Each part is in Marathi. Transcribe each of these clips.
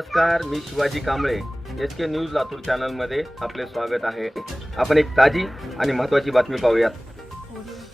Kamble H K news Latur चॅनलमध्ये आपले स्वागत आहे. आपण एक ताजी आणि महत्त्वाची बातमी पाहूयात.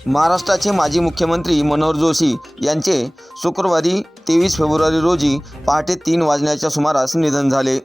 महाराष्ट्राचे माजी मुख्यमंत्री मनोहर जोशी यांचे शुक्रवारी तेवीस फेब्रुवारी रोजी पहाटे तीन वाजण्याच्या सुमारास निधन झाले.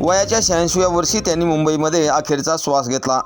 वयाच्या शहाऐंशीव्या वर्षी त्यांनी मुंबईमध्ये अखेरचा श्वास घेतला.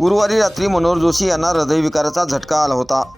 गुरुवारी रात्री मनोहर जोशी यांना हृदयविकाराचा झटका आला होता.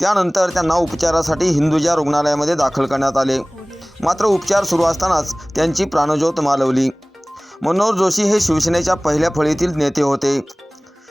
त्यानंतर त्यांना उपचारासाठी हिंदुजा रुग्णालयामध्ये दाखल करण्यात आले. मात्र उपचार सुरू असतानाच त्यांची प्राणज्योत मालवली. मनोहर जोशी हे शिवसेनेच्या पहिल्या फळीतील नेते होते.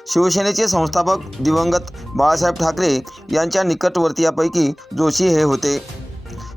शिवसेनेचे संस्थापक दिवंगत बाळासाहेब ठाकरे यांच्या निकटवर्तीयापैकी जोशी हे होते.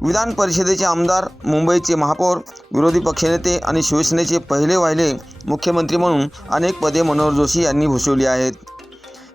विधान परिषदेचे आमदार मुंबईचे महापौर विरोधी पक्षनेते आणि शिवसेनेचे पहिले वाहिले मुख्यमंत्री म्हणून अनेक पदे मनोहर जोशी यांनी भूषवली आहेत.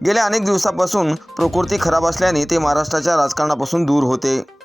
गेल्या अनेक दिवसापासून प्रकृती खराब असल्याने ते महाराष्ट्राच्या राजकारणापासून दूर होते.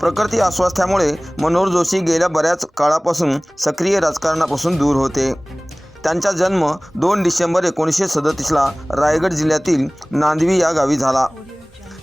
प्रकृती अस्वास्थ्यामुळे मनोहर जोशी गेल्या बऱ्याच काळापासून सक्रिय राजकारणापासून दूर होते. त्यांचा जन्म दोन डिसेंबर एकोणीसशे सदतीसला रायगड जिल्ह्यातील नांदवी या गावी झाला.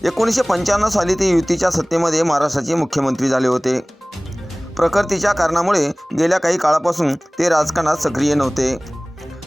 एकोणीसशे पंच्याण्णव साली ते युतीच्या सत्तेमध्ये महाराष्ट्राचे मुख्यमंत्री झाले होते. प्रकृतीच्या कारणामुळे गेल्या काही काळापासून ते राजकारणात सक्रिय नव्हते.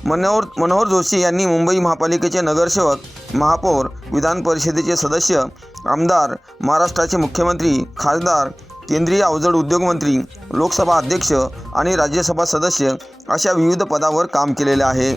मनोहर मनोहर जोशी यांनी मुंबई महापालिकेचे नगरसेवक महापौर विधान परिषदेचे सदस्य आमदार महाराष्ट्राचे मुख्यमंत्री खासदार केंद्रीय अवजड उद्योगमंत्री लोकसभा अध्यक्ष आणि राज्यसभा सदस्य अशा विविध पदावर काम केलेले आहे.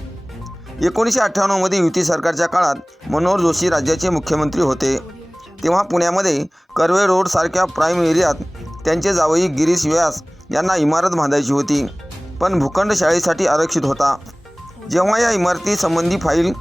एकोणीसशे अठ्ठ्याण्णवमध्ये युती सरकारच्या काळात मनोहर जोशी राज्याचे मुख्यमंत्री होते. तेव्हा पुण्यामध्ये कर्वे रोडसारख्या प्राईम एरियात त्यांचे जावई गिरीश व्यास यांना इमारत बांधायची होती. पण भूखंड शाळेसाठी आरक्षित होता. जेव्हा या इमारतीसंबंधी फाईल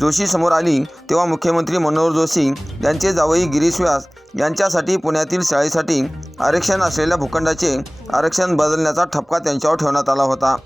जोशीसमोर आली तेव्हा मुख्यमंत्री मनोहर जोशी यांचे जावई गिरीश व्यास यांच्यासाठी पुण्यातील शाळेसाठी आरक्षण असलेल्या भूखंडाचे आरक्षण बदलण्याचा ठपका त्यांच्यावर ठेवण्यात आला होता.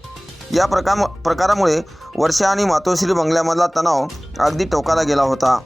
या प्रकार प्रकारामुळे वर्षा आणि मातोश्री बंगल्यामधला तणाव अगदी टोकाला गेला होता.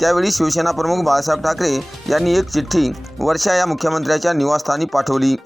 त्यावेळी शिवसेना प्रमुख बाळासाहेब ठाकरे यांनी एक चिठ्ठी वर्षा या मुख्यमंत्र्याच्या निवासस्थानी पाठवली.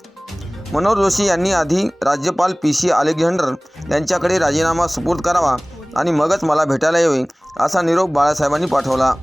मनोहर जोशी यांनी आधी राज्यपाल पी सी अलेक्झांडर यांच्याकडे राजीनामा सुपूर्द करावा आणि मगच मला भेटायला यावे असा निरोप बाळासाहेबांनी पाठवला.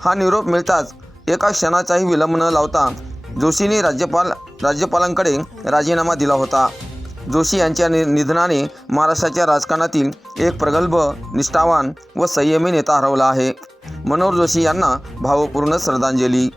हा निरोप मिळताच एका क्षणाचाही विलंब न लावता जोशींनी राज्यपाल राज्यपालांकडे राजीनामा दिला होता. जोशी यांच्या नि निधनाने महाराष्ट्राच्या राजकारणातील एक प्रगल्भ निष्ठावान व संयमी नेता हरवला आहे. मनोहर जोशी यांना भावपूर्ण श्रद्धांजली.